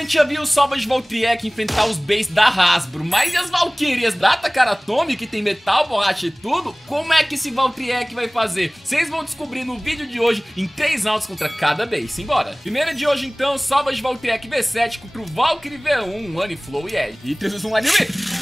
gente já viu o Salvage Valtriek enfrentar os base da Hasbro, mas e as Valkyrias da Takaratomi, que tem metal, borracha e tudo? Como é que esse Valtriek vai fazer? Vocês vão descobrir no vídeo de hoje em 3 rounds contra cada base. Simbora! Primeira de hoje então, Salvage Valtriek V7 contra o Valkyrie V1, Moneyflow e Edge. E 3, 2, 1, Line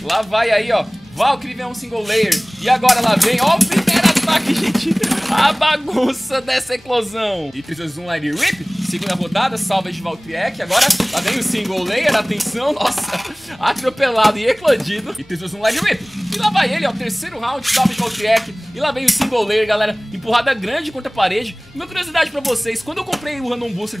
Lá vai aí, ó. Valkyrie V1 single layer. E agora lá vem, ó, o primeiro ataque, gente. A bagunça dessa eclosão. E 3, 2, 1, Line Rip. Segunda rodada, Salvage Valtriek. Agora lá vem o single layer, atenção, nossa, atropelado e eclodido. E 3, 2, 1, Line Rip. E lá vai ele, ó, terceiro round, Salvage Valtriek. E lá vem o single layer, galera, empurrada grande contra a parede. E uma curiosidade pra vocês, quando eu comprei o Random Booster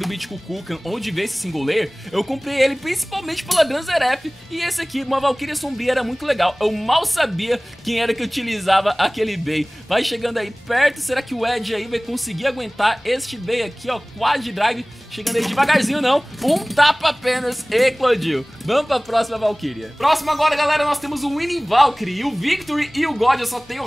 do Beat Kukulkan, onde vê esse single layer, eu comprei ele principalmente pela Granzerep. E esse aqui, uma Valkyria Sombria, era muito legal. Eu mal sabia quem era que utilizava aquele Bay. Vai chegando aí perto, será que o Ed aí vai conseguir aguentar este Bay aqui, ó, Quad Drive Chegando aí devagarzinho, não. Um tapa apenas, eclodiu. Vamos pra próxima Valkyria. Próximo agora, galera, nós temos o Winning Valkyrie. E o Victory e o God eu só tenho o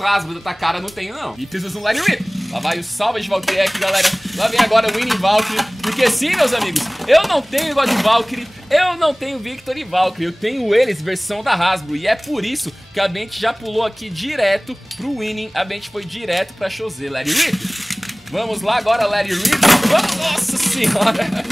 Rasgo. Da Takara não tenho, não. E precisa um Line Rip. Lá vai o Salvage Valkyrie aqui, galera. Lá vem agora o Winning Valkyrie. Porque sim, meus amigos, eu não tenho God Valkyrie, eu não tenho Victory Valkyrie. Eu tenho eles, versão da Hasbro. E é por isso que a Bent já pulou aqui direto pro Winning. A Bent foi direto pra Chosé. Let it rip. Vamos lá agora, Larry Reed. Nossa senhora.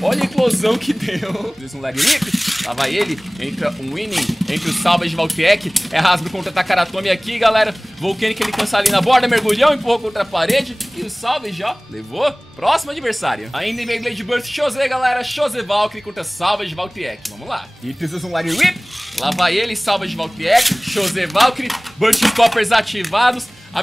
Olha a eclosão que deu. Diz um Larry Reed. Lá vai ele. Entra um Winning. Entre o Salvage Valkyek. É rasgo contra Takaratomi aqui, galera. Volcanic ele cansa ali na borda. Mergulhão. Empurra contra a parede. E o Salvage, ó. Levou. Próximo adversário. Ainda em Beyblade Burst Chose, galera. Chose Valkyrie contra Salvage Valkyriek. Vamos lá. E precisa um Larry Rip. Lá vai ele. Salvage Valkyriek. Chose Valkyrie. Burst Stoppers ativados. A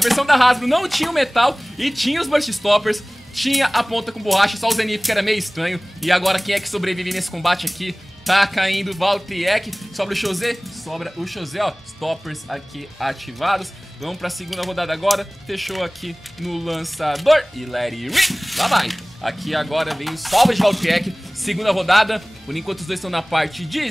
versão da Hasbro não tinha o metal e tinha os Burst Stoppers, tinha a ponta com borracha, só o Zenith que era meio estranho. E agora quem é que sobrevive nesse combate aqui? Tá caindo Valtriek, sobra o José, sobra o José, ó, stoppers aqui ativados. Vamos pra segunda rodada agora, fechou aqui no lançador e let it rip, lá vai. Aqui agora vem o Salvage Valtriek, segunda rodada, por enquanto os dois estão na parte de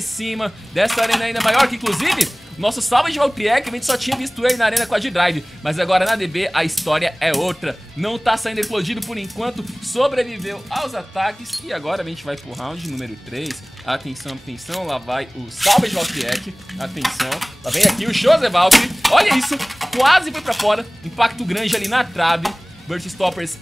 cima dessa arena ainda maior que inclusive nosso salve de Valkyrie, a gente só tinha visto ele na arena com a D-Drive, mas agora na DB a história é outra. Não tá saindo eclodido por enquanto, sobreviveu aos ataques e agora a gente vai pro round número 3. Atenção, atenção, lá vai o salve de Valkyrie, atenção. Lá vem aqui o Valkyrie, olha isso, quase foi pra fora, impacto grande ali na trave. Burst Stoppers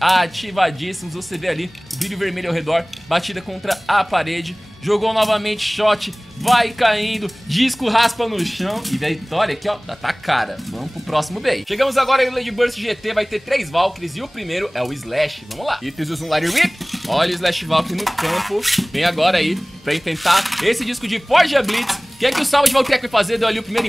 ativadíssimos, você vê ali o brilho vermelho ao redor, batida contra a parede. Jogou novamente shot, vai caindo, disco raspa no chão e vitória aqui, ó, tá cara. Vamos pro próximo bait. Chegamos agora em Lady Burst GT, vai ter três Valkyries e o primeiro é o Slash. Vamos lá. E preciso um Light Rip. Olha o Slash Valkyrie no campo. Vem agora aí pra enfrentar esse disco de Forja Blitz. O que é que o Salva de Valkyrie vai fazer? Deu ali o primeiro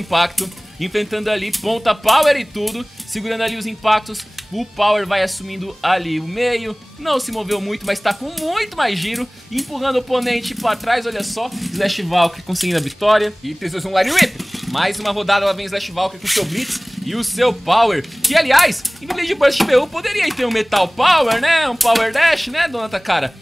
impacto. Enfrentando ali ponta power e tudo. Segurando ali os impactos o Power vai assumindo ali o meio. Não se moveu muito, mas tá com muito mais giro. Empurrando o oponente pra trás, olha só. Slash Valkyrie conseguindo a vitória. E 3, 2, 1, Larry Rip. Mais uma rodada, lá vem Slash Valkyrie com seu Blitz e o seu Power. Que, aliás, em Blade Burst BU poderia ter um Metal Power, né? Um Power Dash, né, dona Takara?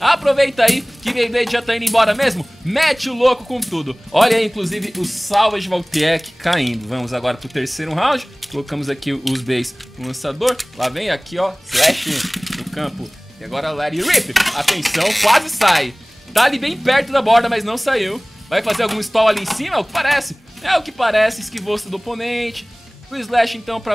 Aproveita aí que Beyblade já tá indo embora mesmo. Mete o louco com tudo. Olha aí, inclusive, o Salvage Valkyrie caindo. Vamos agora pro terceiro round. Colocamos aqui os bays no lançador. Lá vem aqui, ó, Slash no campo. E agora Larry Rip. Atenção, quase sai. Tá ali bem perto da borda, mas não saiu. Vai fazer algum stall ali em cima? É o que parece. É o que parece, esquivou-se do oponente. O Slash, então, pra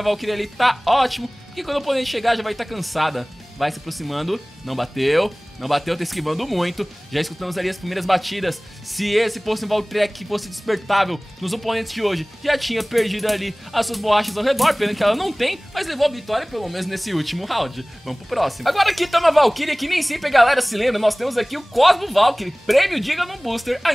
Valkyrie ali tá ótimo. Porque quando o oponente chegar, já vai estar tá cansada. Vai se aproximando. Não bateu. Não bateu, tá esquivando muito. Já escutamos ali as primeiras batidas. Se esse fosse um Valtrek que fosse despertável nos oponentes de hoje, já tinha perdido ali as suas borrachas ao redor. Pena que ela não tem, mas levou a vitória pelo menos nesse último round. Vamos pro próximo. Agora aqui tá uma Valkyrie que nem sempre a galera se lembra. Nós temos aqui o Cosmo Valkyrie, prêmio Diga no Booster, a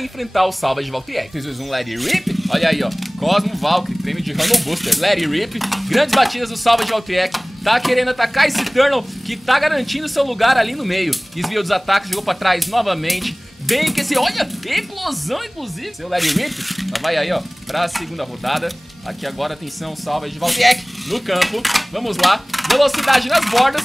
enfrentar o Salva de Valkyrie. Fiz um Let It Rip. Olha aí, ó. Cosmo Valkyrie, prêmio de Random Booster. It Rip. Grandes batidas do Salva de Valkyrie. Tá querendo atacar esse Eternal, que tá garantindo seu lugar ali no meio. Desviou dos ataques, jogou pra trás novamente. Bem que esse, olha, eclosão inclusive. Seu Larry Rip, tá, vai aí, ó, pra segunda rodada. Aqui agora, atenção, salva de Valtiek no campo. Vamos lá, velocidade nas bordas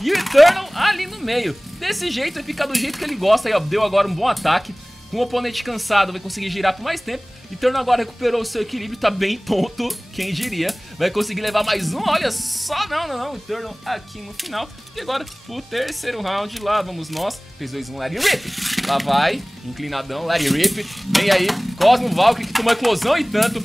e o Eternal ali no meio. Desse jeito, fica do jeito que ele gosta aí, ó, deu agora um bom ataque. Com o oponente cansado, vai conseguir girar por mais tempo. Eterno agora recuperou o seu equilíbrio, tá bem tonto, quem diria. Vai conseguir levar mais um, olha só, não, não, não. Eterno aqui no final. E agora, o terceiro round, lá vamos nós. Fez 2, 1, um, Larry Rip. Lá vai, inclinadão, Larry Rip. Vem aí, Cosmo Valkyrie, que tomou eclosão e tanto.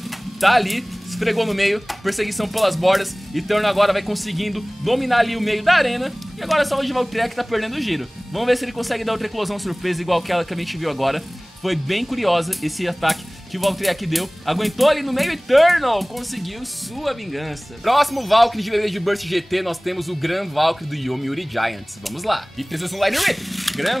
Tá ali, esfregou no meio, perseguição pelas bordas. E Turno agora vai conseguindo dominar ali o meio da arena. E agora só o Valkyrie que tá perdendo o giro. Vamos ver se ele consegue dar outra eclosão surpresa igual aquela que a gente viu agora. Foi bem curiosa esse ataque que o Valkyrie deu. Aguentou ali no meio Eternal, conseguiu sua vingança. Próximo Valkyrie de bebê de Burst GT, nós temos o Gran Valkyrie do Yomiuri Giants. Vamos lá. E precisamos um Larry Rip. Gran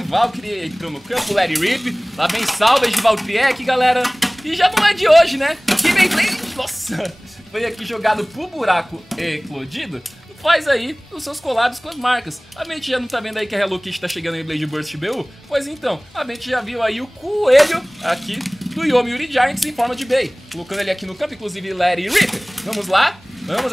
Valkyrie entrou no campo, Larry Rip. Lá vem salvas de Valkyrie, galera. E já não é de hoje, né? Que Beyblade, nossa, foi aqui jogado pro buraco eclodido. Faz aí os seus collabs com as marcas. A gente já não tá vendo aí que a Hello Kitty tá chegando em Blade Burst BU? Pois então, a gente já viu aí o coelho aqui do Yomiuri Giants em forma de Bay. Colocando ele aqui no campo, inclusive Larry Rip. Vamos lá, vamos,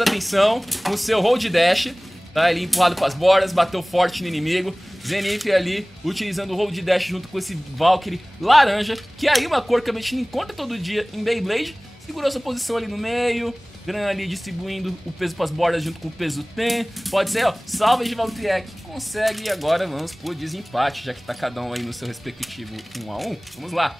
atenção, no seu hold dash. Tá, ele empurrado para as bordas, bateu forte no inimigo. Zenith ali, utilizando o Hold Dash junto com esse Valkyrie laranja, que aí uma cor que a gente encontra todo dia em Beyblade. Segurou sua posição ali no meio, Gran ali distribuindo o peso para as bordas junto com o peso Tem. Pode ser, ó, Salvage Valtriek consegue e agora vamos pro desempate, já que tá cada um aí no seu respectivo 1 a 1 Vamos lá,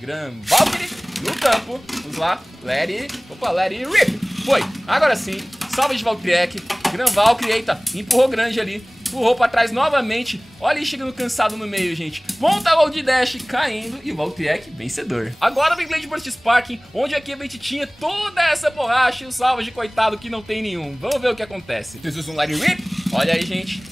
Gran Valkyrie no campo, vamos lá, Larry, opa, Larry Rip, foi, agora sim, Salvage Valtriek, Gran Valkyrie, eita, empurrou grande ali, empurrou pra trás novamente. Olha ele chegando cansado no meio, gente. Monta Gold Dash caindo e o Valtriek vencedor. Agora vem Blade Burst Sparking, onde aqui a gente tinha toda essa borracha e o salva de coitado que não tem nenhum. Vamos ver o que acontece. Preciso um Light Rip. Olha aí, gente.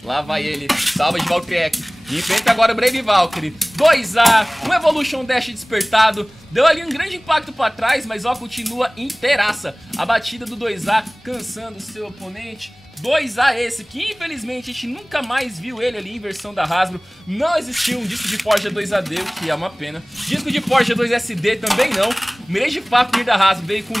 Lá vai ele. Salva de Valtriek. Enfrenta agora o Brave Valkyrie. 2A, um Evolution Dash despertado. Deu ali um grande impacto pra trás, mas ó, continua inteiraça. A batida do 2A cansando seu oponente. 2A esse, que infelizmente a gente nunca mais viu ele ali em versão da Hasbro. Não existiu um disco de Porsche 2AD, o que é uma pena. Disco de Porsche 2SD também não. O Mirage Fafnir da Hasbro veio com um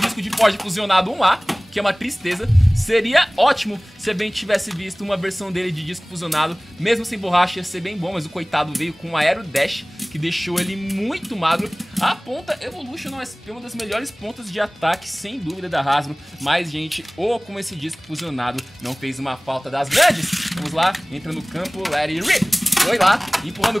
disco de Porsche fusionado 1A, que é uma tristeza. Seria ótimo se a gente tivesse visto uma versão dele de disco fusionado, mesmo sem borracha ia ser bem bom, mas o coitado veio com um Aero Dash, que deixou ele muito magro. A ponta Evolution é uma das melhores pontas de ataque, sem dúvida, da Hasbro, mas, gente, ou como esse disco fusionado não fez uma falta das grandes. Vamos lá, entra no campo, let it rip. Foi lá, empurrando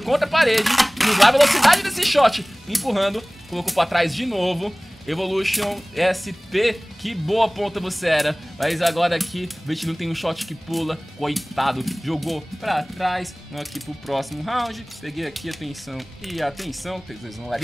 contra a parede. Vamos lá, velocidade desse shot. Empurrando, colocou pra trás de novo. Evolution SP, que boa ponta você era. Mas agora aqui, o gente não tem um shot que pula. Coitado, jogou pra trás. Aqui pro próximo round. Peguei aqui, atenção e atenção. Vocês vão lá.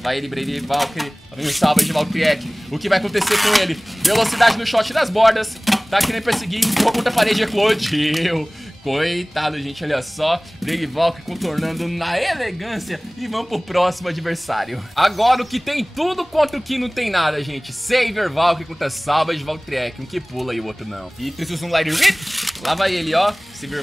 Vai ele, Brady Valkyrie. Vem o salva de Valkyrie. O que vai acontecer com ele? Velocidade no shot das bordas. Tá querendo perseguir, empurra contra a parede, eclodiu. Coitado, gente, olha só. Big Valk contornando na elegância. E vamos pro próximo adversário. Agora o que tem tudo contra o que não tem nada, gente. Saver Valk contra Salvage Valkyriek. Um que pula e o outro não. E precisa um Light Rip. Lá vai ele, ó. Saver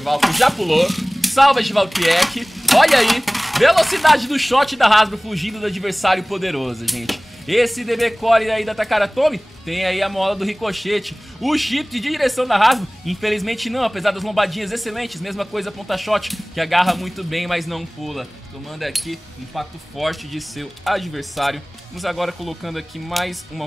Valk já pulou. Salvage Valkyriek. Olha aí. Velocidade do shot da Hasbro fugindo do adversário poderoso, gente. Esse DB Core aí da Takara Tomy tem aí a mola do ricochete. O shift de direção da Hasbro, infelizmente não, apesar das lombadinhas excelentes. Mesma coisa ponta shot, que agarra muito bem, mas não pula. Tomando aqui impacto forte de seu adversário. Vamos agora colocando aqui mais uma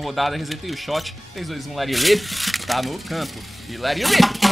rodada. Resetei o shot. 3, 2, 1, Larry. Tá no campo. E Larry.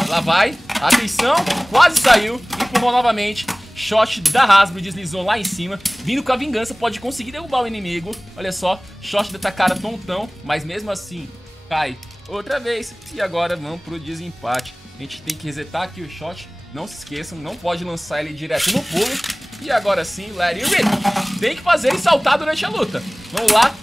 Lá vai. Atenção. Quase saiu. Empurrou novamente. Shot da Hasbro deslizou lá em cima. Vindo com a vingança, pode conseguir derrubar o inimigo. Olha só, shot da Takara tontão, mas mesmo assim cai outra vez. E agora vamos pro desempate. A gente tem que resetar aqui o shot. Não se esqueçam, não pode lançar ele direto no pulo. E agora sim, it rip. Tem que fazer ele saltar durante a luta. Vamos lá,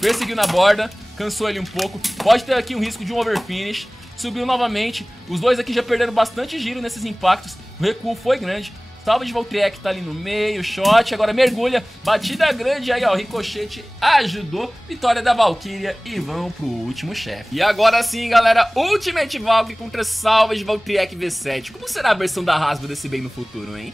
perseguiu na borda, cansou ele um pouco. Pode ter aqui um risco de um overfinish. Subiu novamente. Os dois aqui já perderam bastante giro nesses impactos. O recuo foi grande. Salva de Voltriek tá ali no meio, shot, agora mergulha, batida grande aí, ó, ricochete ajudou, vitória da Valkyria e vão pro último chefe. E agora sim, galera, Ultimate Valkyrie contra Salva de Voltriek V7. Como será a versão da Hasbro desse bem no futuro, hein?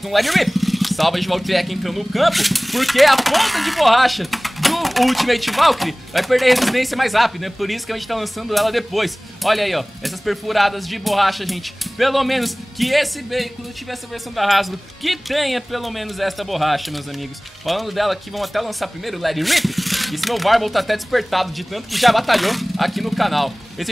Um Led Rip, Salva de Valkyrie entrou no campo, porque a ponta de borracha do Ultimate Valkyrie vai perder resistência mais rápido, né? Por isso que a gente tá lançando ela depois. Olha aí, ó, essas perfuradas de borracha, gente. Pelo menos que esse veículo tivesse a versão da Hasbro, que tenha pelo menos esta borracha, meus amigos. Falando dela aqui, vamos até lançar primeiro o Larry Rip. Esse meu Varble tá até despertado de tanto que já batalhou aqui no canal. Esse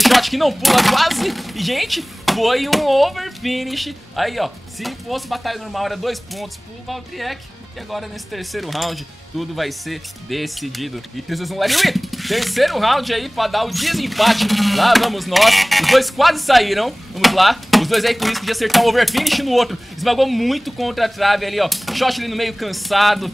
shot que não pula quase. E, gente, foi um over finish. Aí, ó, se fosse batalha normal, era dois pontos pro Valtriek. E agora, nesse terceiro round, tudo vai ser decidido. E precisam um Larry Whip. Terceiro round aí pra dar o desempate. Lá vamos nós. Os dois quase saíram. Vamos lá. Os dois aí com risco de acertar um overfinish no outro. Esmagou muito contra a trave ali, ó. Shot ali no meio cansado.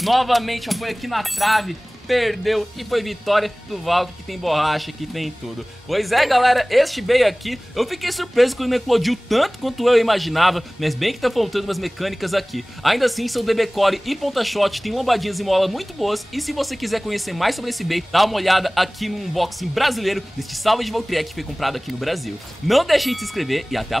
Novamente, ó, foi aqui na trave perdeu e foi vitória do Valk, que tem borracha, que tem tudo. Pois é, galera, este bem aqui, eu fiquei surpreso que ele eclodiu tanto quanto eu imaginava, mas bem que tá faltando umas mecânicas aqui. Ainda assim, seu DB Core e Ponta Shot tem lombadinhas e mola muito boas, e se você quiser conhecer mais sobre esse bem, dá uma olhada aqui no unboxing brasileiro deste Salve de Valkyrie que foi comprado aqui no Brasil. Não deixem de se inscrever e até a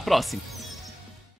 próxima!